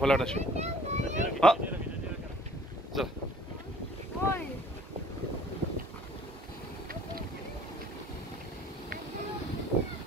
पलाटा शो हा चल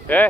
ए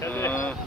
Vamos lá.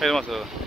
Aí, moçada.